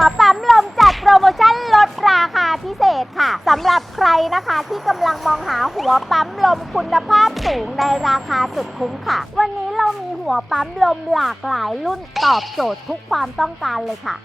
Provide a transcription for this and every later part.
หัวปั๊มลมจัดโปรโมชั่นลดราคาพิเศษค่ะสำหรับใครนะคะที่กำลังมองหาหัวปั๊มลมคุณภาพสูงในราคาสุดคุ้มค่ะ วันนี้เรามีหัวปั๊มลมหลากหลายรุ่นตอบโจทย์ทุกความต้องการเลยค่ะ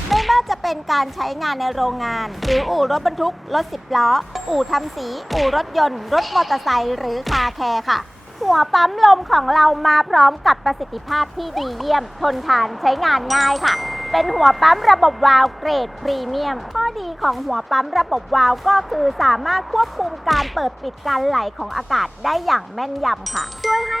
ไม่ว่าจะเป็นการใช้งานในโรงงาน หรืออู่รถบรรทุก รถสิบล้อ อู่ทำสี อู่รถยนต์ รถมอเตอร์ไซค์หรือคาแคร์ค่ะ หัวปั๊มลมของเรามาพร้อมกับประสิทธิภาพที่ดีเยี่ยม ทนทานใช้งานง่ายค่ะ เป็นหัวปั๊มระบบวาล์วเกรดพรีเมียม ข้อดีของหัวปั๊มระบบวาล์วก็คือสามารถควบคุมการเปิดปิดการไหลของอากาศได้อย่างแม่นยำค่ะ ช่วยให้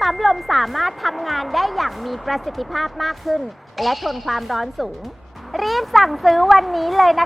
ปั๊มลมสามารถทำงานได้อย่างมีประสิทธิภาพมากขึ้น และทนความร้อนสูง รีบสั่งซื้อวันนี้เลยนะ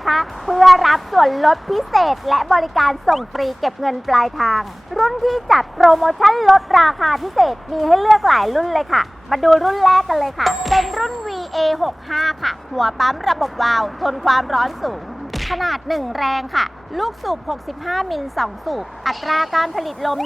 คะ รับส่วนลดพิเศษ และบริการส่งฟรีเก็บเงินปลายทาง รุ่นที่จัดโปรโมชั่นลดราคาพิเศษมีให้เลือกหลายรุ่นเลยค่ะ มาดูรุ่นแรกกันเลยค่ะ เป็นรุ่น VA65 ค่ะ หัวปั๊มระบบวาล์วทนความร้อนสูง ขนาด 1 แรงค่ะ ลูกสูบ 65 มิล 2 สูบ อัตราการผลิตลม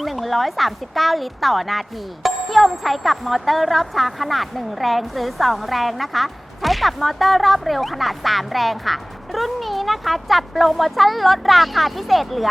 139 ลิตรต่อนาที ที่อมใช้กับมอเตอร์รอบช้าขนาด 1 แรงหรือ 2 แรงนะคะ ใช้กับมอเตอร์รอบเร็วขนาด 3 แรงค่ะ รุ่นนี้นะคะจัดโปรโมชั่นลดราคาพิเศษเหลือ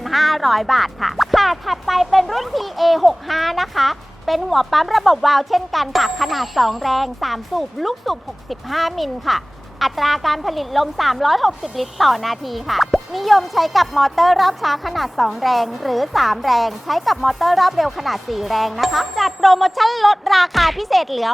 5,500 บาทค่ะ ค่ะ ถัดไปเป็นรุ่น TA65 นะคะ เป็นหัวปั๊มระบบวาล์วเช่นกันค่ะ ขนาด 2 แรง 3 สูบ ลูกสูบ 65 มิลค่ะ อัตราการผลิตลม 360 ลิตรต่อนาทีค่ะ นิยมใช้กับมอเตอร์รอบช้าขนาด 2 แรงหรือ 3 แรง ใช้กับมอเตอร์รอบเร็วขนาด 4 แรงนะคะ จัดโปรโมชั่นลดราคาพิเศษเหลือ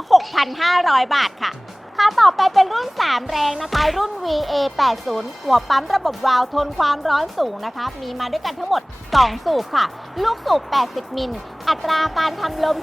6,500 บาทค่ะค่ะต่อไปเป็นรุ่น 3 แรงนะคะ รุ่น VA 80หัวปั๊มระบบวาล์วทนความร้อนสูงนะคะ มีมาด้วยกันทั้งหมด 2 สูบค่ะ ลูกสูบ 80 มิล อัตราการทำลม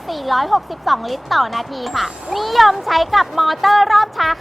462 ลิตรต่อนาทีค่ะ นิยมใช้กับมอเตอร์รอบ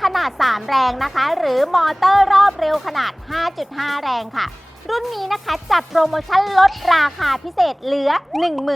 ขนาด 3 แรงนะคะ หรือมอเตอร์รอบเร็วขนาด 5.5 แรงค่ะ รุ่นนี้นะคะจัดโปรโมชั่นลดราคาพิเศษเหลือ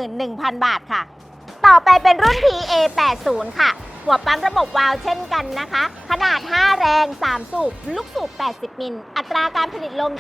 11,000 บาทค่ะ ต่อไปเป็นรุ่น PA80 ค่ะ หัวปั๊มระบบวาล์วเช่นกันนะคะขนาด 5 แรง 3 สูบ ลูกสูบ 80 มิล อัตราการผลิตลม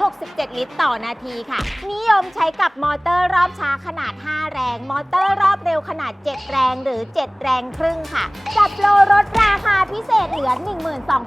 767 ลิตรต่อนาทีค่ะ นิยมใช้กับมอเตอร์รอบช้าขนาด 5 แรง มอเตอร์รอบเร็วขนาด 7 แรงหรือ 7 แรงครึ่งค่ะ จัดโปรลดราคาพิเศษเหลือ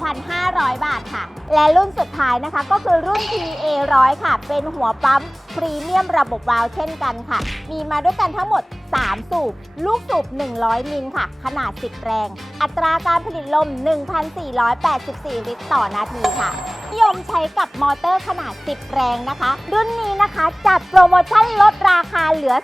12,500 บาทค่ะ และรุ่นสุดท้ายนะคะ ก็คือรุ่น TA 100ค่ะ เป็นหัวปั๊มพรีเมียมระบบวาล์วเช่นกันค่ะ มีมาด้วยกันทั้งหมด 3 สูบ ลูกสูบ 100 มิลค่ะ ขนาด 10 แรง อัตราการผลิตลม 1 1,484 ลิตรต่อนาทีค่ะ นิยมใช้กับมอเตอร์ขนาด 10 แรงนะคะ รุ่นนี้นะคะจัดโปรโมชั่นลดราคาเหลือ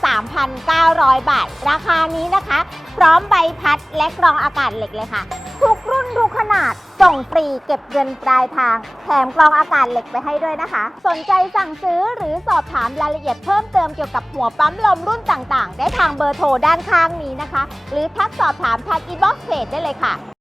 23,900 บาท ราคานี้นะคะ พร้อมใบพัดและกรองอากาศเหล็กเลยค่ะ ทุกรุ่นทุกขนาดส่งฟรีเก็บเงินปลายทาง แถมกรองอากาศเหล็กไปให้ด้วยนะคะ สนใจสั่งซื้อหรือสอบถามรายละเอียดเพิ่มเติมเกี่ยวกับหัวปั๊มลมรุ่นต่างๆ ได้ทางเบอร์โทรด้านข้างนี้นะคะ หรือทักสอบถามทางอินบ็อกซ์เพจได้เลยค่ะ